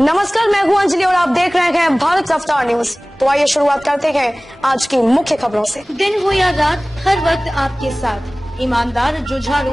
नमस्कार, मैं हूँ अंजलि और आप देख रहे हैं भारत रफ्तार न्यूज़। तो आइए शुरुआत करते हैं आज की मुख्य खबरों से। दिन हो या रात, हर वक्त आपके साथ। ईमानदार, जुझारू,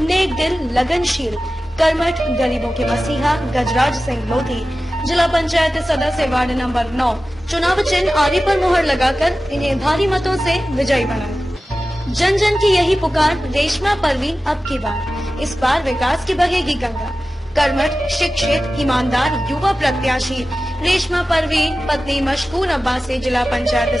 नेक दिल, लगनशील, कर्मठ, गरीबों के मसीहा, गजराज सिंह लोधी जिला पंचायत सदस्य वार्ड नंबर नौ। चुनाव चिन्ह आरी पर मुहर लगाकर इन्हें भारी मतों से विजयी बनाया। जन जन की यही पुकार, रेशमा परवीन अब की बार। इस बार विकास की बहेगी गंगा। कर्मठ, शिक्षित, ईमानदार, युवा प्रत्याशी। रेशमा परवीन, पत्नी मशकूर अब्बासी, जिला पंचायत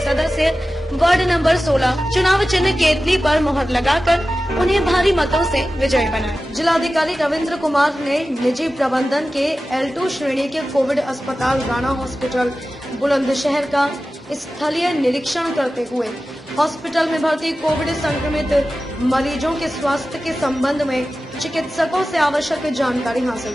सदस्य। वार्ड नंबर 16 चुनाव चिन्ह केतली पर मुहर लगाकर उन्हें भारी मतों से विजय बनाया। जिलाधिकारी रविंद्र कुमार ने निजी प्रबंधन के L2 श्रेणी के कोविड अस्पताल राणा हॉस्पिटल बुलंदशहर का स्थलीय निरीक्षण करते हुए हॉस्पिटल में भर्ती कोविड संक्रमित मरीजों के स्वास्थ्य के संबंध में चिकित्सकों से आवश्यक जानकारी हासिल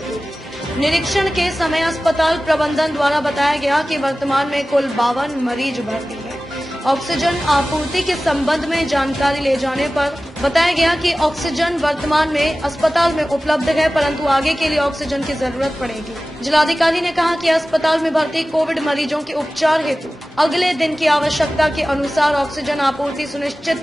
की निरीक्षण के समय अस्पताल प्रबंधन द्वारा बताया गया कि वर्तमान में कुल बावन मरीज़ भर्ती हैं। ऑक्सीजन आपूर्ति के संबंध में जानकारी ले जाने पर बताया गया कि ऑक्सीजन वर्तमान में अस्पताल में उपलब्ध है, परंतु आगे के लिए ऑक्सीजन की ज़रूरत पड़ेगी। जिलाधिकारी ने कहा कि अस्पताल में भर्ती कोविड मरीजों के उपचार हेतु अगले दिन की आवश्यकता के अनुसार ऑक्सीजन आपूर्ति सुनिश्चित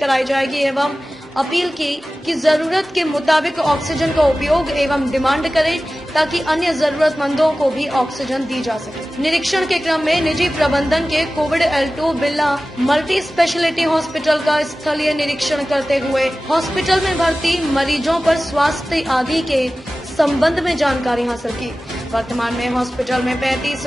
कराई जाएगी एवं अपील की कि ज़रूरत के मुताबिक ऑक्सीजन का उपयोग एवं डिमांड करें, ताकि अन्य जरूरतमंदों को भी ऑक्सीजन दी जा सके। निरीक्षण के क्रम में निजी प्रबंधन के कोविड एल टू बिल्ला मल्टी स्पेशलिटी हॉस्पिटल का स्थलीय निरीक्षण करते हुए हॉस्पिटल में भर्ती मरीजों पर स्वास्थ्य आदि के संबंध में जानकारी हासिल की। वर्तमान में हॉस्पिटल में पैंतीस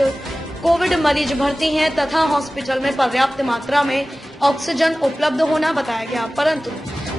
कोविड मरीज़ भर्ती हैं तथा हॉस्पिटल में पर्याप्त मात्रा में ऑक्सीजन उपलब्ध होना बताया गया, परंतु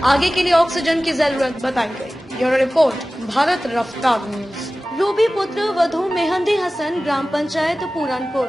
आगे के लिए ऑक्सीजन की ज़रूरत बताई गई। ब्यूरो रिपोर्ट, भारत रफ्तार न्यूज़। रूबी पुत्र वधु मेहंदी हसन ग्राम पंचायत पूरनपुर,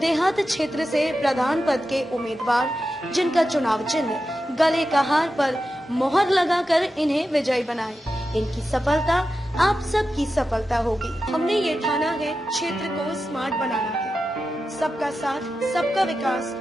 देहात क्षेत्र से प्रधान पद के उम्मीदवार, जिनका चुनाव चिन्ह गले का हार पर मोहर लगाकर इन्हें विजयी बनाए। इनकी सफलता आप सबकी सफलता होगी। हमने ये ठाना है क्षेत्र को स्मार्ट बनाना है। सबका साथ, सबका विकास।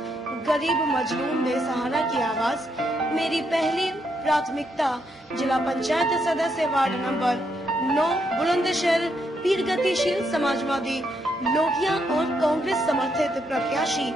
गरीब मजलूम बेसहारा की आवाज़। मेरी पहली प्राथमिकता जिला पंचायत सदस्य वार्ड नंबर नौ, बुलंदशहर पीर गतिशील समाजवादी, लोहिया और कांग्रेस समर्थित प्रत्याशी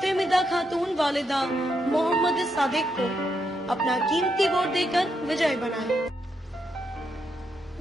फेमिदा खातून वालिदा मोहम्मद सादिक को। अपना कीमती वोट देकर विजय बनाए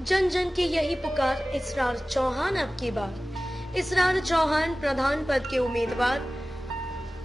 जन जन की यही पुकार इसरार चौहान अब की बार। इसरार चौहान प्रधान पद के उम्मीदवार।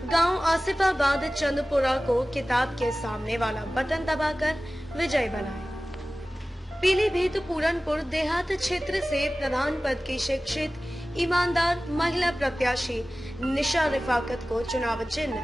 गाँव आसिफाबाद चंदपुरा को किताब के सामने वाला बटन दबाकर विजय बनाए। पीलीभीत पूरनपुर देहात क्षेत्र से प्रधान पद की शिक्षित, ईमानदार, महिला प्रत्याशी निशा रिफाकत को चुनाव चिन्ह।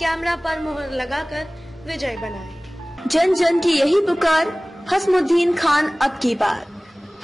कैमरा पर मुहर लगाकर विजय बनाए। जन जन की यही पुकार, हसमुद्दीन खान अब की बार।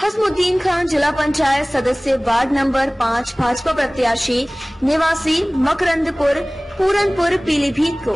हसमुद्दीन खान जिला पंचायत सदस्य वार्ड नंबर पाँच भाजपा प्रत्याशी निवासी मकरंदपुर, पूरनपुर, पीलीभीत को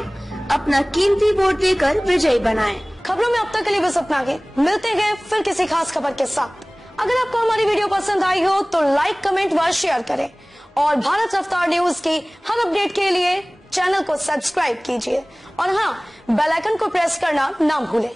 अपना कीमती वोट देकर विजयी बनाए। खबरों में अब तक के लिए बस अपना मिलते हैं फिर किसी खास खबर के साथ। अगर आपको हमारी वीडियो पसंद आई हो तो लाइक, कमेंट व शेयर करें। और भारत रफ्तार न्यूज़ की हर अपडेट के लिए चैनल को सब्सक्राइब कीजिए। और हाँ बेलाइकन को प्रेस करना ना भूलें।